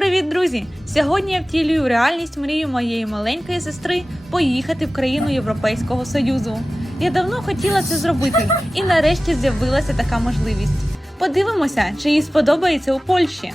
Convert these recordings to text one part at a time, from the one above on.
Привіт, друзі! Сьогодні я втілюю реальність мрію моєї маленької сестри поїхати в країну Європейського Союзу. Я давно хотіла це зробити, і нарешті з'явилася така можливість. Подивимося, чи їй сподобається у Польщі.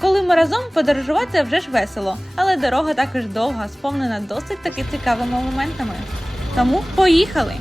Коли ми разом подорожувати вже ж весело, але дорога також довга, сповнена досить таки цікавими моментами. Тому поїхали!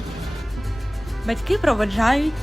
Батьки проводжають.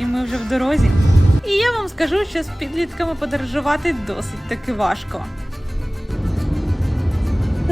І ми вже в дорозі. І я вам скажу, що з підлітками подорожувати досить таки важко.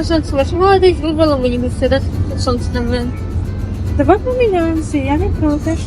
Сонце ваше молодець, вибрала мені місце? Сонце на мене. Давай поміняємося, я не проти.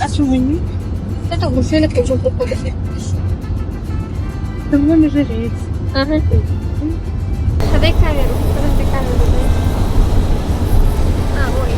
А чому ні? Та тому, що я не хочу проходити. Тому не жаліється. Ага. Подай камеру, подай камеру. А, ой.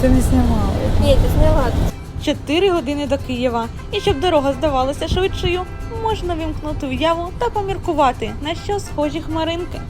Ти не знімала. Ні, ти зняла. 4 години до Києва. І щоб дорога здавалася швидшою, можна вімкнути уяву та поміркувати, на що схожі хмаринки.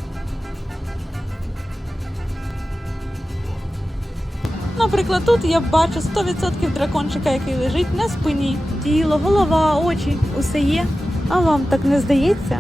Наприклад, тут я бачу 100% дракончика, який лежить на спині. Тіло, голова, очі усе є. А вам так не здається?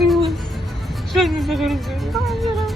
Загрузила. Що не загрузила? Камера.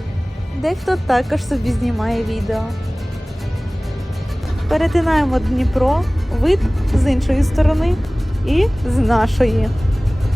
Дехто також собі знімає відео. Перетинаємо Дніпро, вид з іншої сторони і з нашої.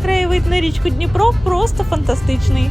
Краєвид на річку Дніпро просто фантастичний.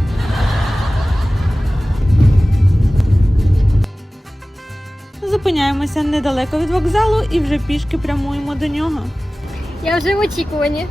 Зупиняємося недалеко від вокзалу і вже пішки прямуємо до нього. Я вже в очікуванні.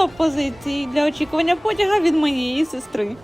Топ позиції для очікування потяга від моєї сестри.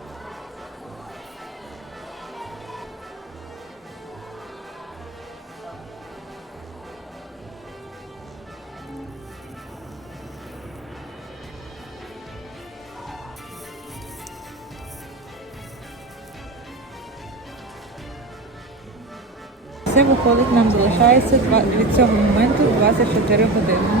Це виходить, нам залишається від цього моменту 24 години.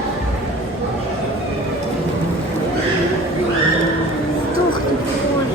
Ух ти, боже.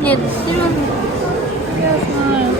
Ні, серйозно. Я знаю.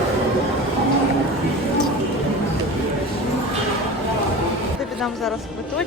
Тобі дам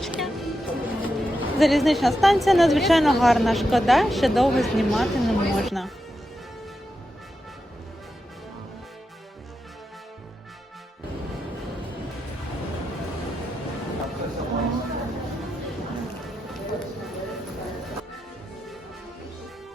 зараз. Залізнична станція надзвичайно гарна. Шкода, що довго знімати не можна.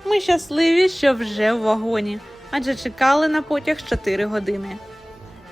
Ми щасливі, що вже в вагоні, адже чекали на потяг 4 години.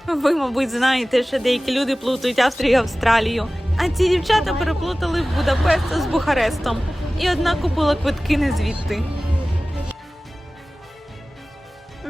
Ви, мабуть, знаєте, що деякі люди плутають Австрію і Австралію. А ці дівчата переплутали Будапешт з Бухарестом. І одна купила квитки не звідти.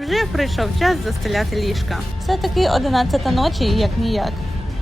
Вже прийшов час застеляти ліжка. Все таки 11 ночі, як ніяк.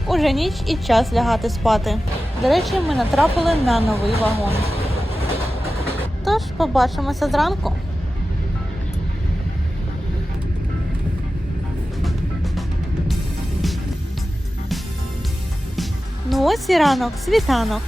Уже ніч і час лягати спати. До речі, ми натрапили на новий вагон. Тож побачимося зранку. Ось і ранок, світанок.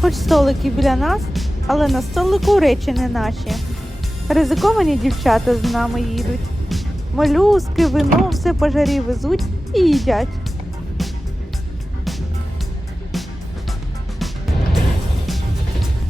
Хоч столики біля нас, але на столику речі не наші. Ризиковані дівчата з нами їдуть. Молюски, вино, все по жарі везуть і їдять.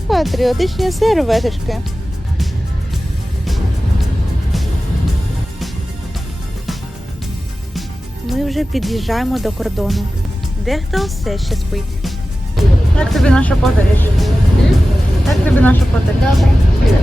Патріотичні серветочки. Вже під'їжджаємо до кордону. Дехто все ще спить. Як тобі наша подорож? Як тобі наша подорож? Добре.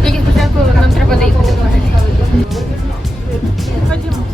Тільки спочатку нам треба доїхати. Ходімо.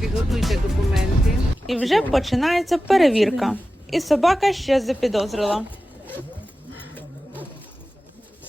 Підготуйте документи. І вже починається перевірка. і собака щось запідозрила.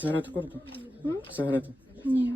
Сигарети коротко? Сигарети. Ні.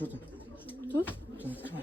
Що там? Тут? Та відкривай.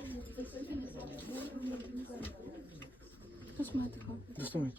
Косметика. Доставай.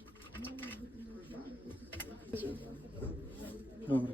Добре.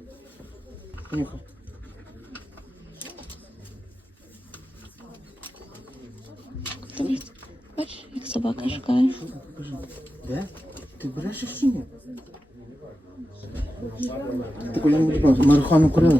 Поїхав. Бачиш, як собака шукає. Що там? Покажи. Де? Ти береш їх чи ні? Ти коли не бачив? Марихуану курили?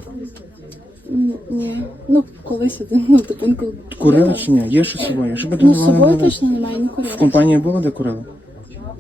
Ні. Ну, колись один, ну, типу, інколи. Курили чи ні? Є що з собою? Щоб Ну, з собою точно немає, не В курила. компанії було де курили?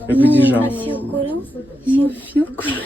Як від'їжджав? Ну, філ курила.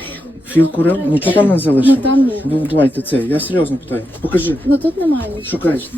Філ курив? Нічого там не залишив? Ну, там ні. Ну, давайте це, я серйозно питаю. Покажи. Ну, тут немає нічого. Шукай.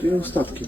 Ти вставки.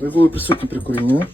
Ви були присутні при курінні, не?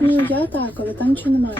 Ну, я так, але там нічого немає.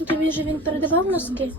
Ну, Тобі же він передавав носки?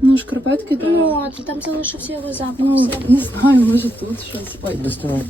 Ну, шкарпетки, да. Ну, а то там залишився його запах. Ну, не знаю, може тут щось. Ой, Доставайте.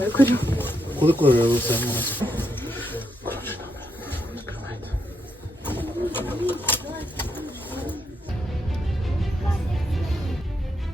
я курю. Коли курили це у нас? Коротше, добре. Відкривайте.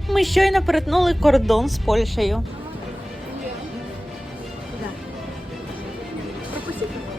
Ми щойно перетнули кордон з Польщею. В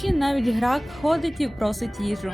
Польщі навіть грак ходить і просить їжу.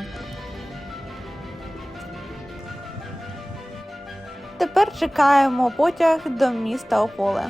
Тепер чекаємо потяг до міста Ополе.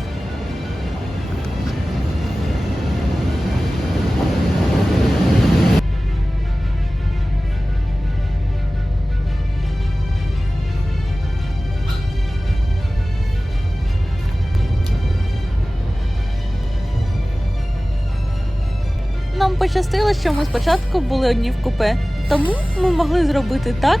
Пощастило, що ми спочатку були одні в купе, тому ми могли зробити так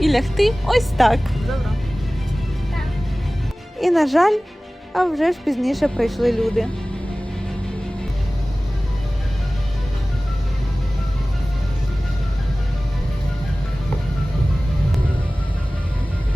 і лягти ось так. І, на жаль, а вже ж пізніше прийшли люди.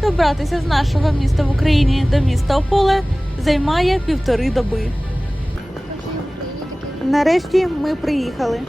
Добратися з нашого міста в Україні до міста Ополе займає півтори доби. Нарешті ми приїхали.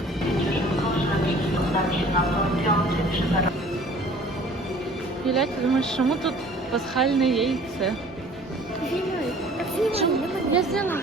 Юля, ти думаєш, чому тут пасхальне яйце? Я взяла.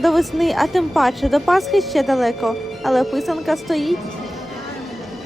До весни, а тим паче до Пасхи ще далеко, але писанка стоїть.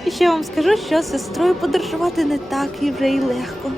І ще вам скажу, що з сестрою подорожувати не так і вже й легко.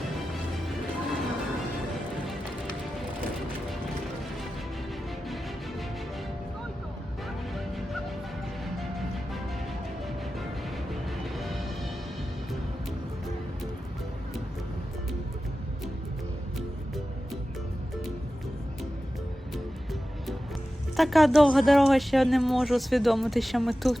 Така довга дорога, що я не можу усвідомити, що ми тут.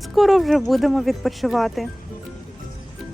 Скоро вже будемо відпочивати.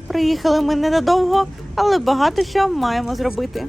Приїхали ми ненадовго, але багато що маємо зробити.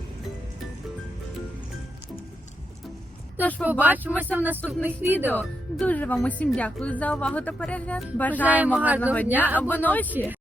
Тож побачимося в наступних відео. Дуже вам усім дякую за увагу та перегляд. Бажаємо гарного дня або ночі.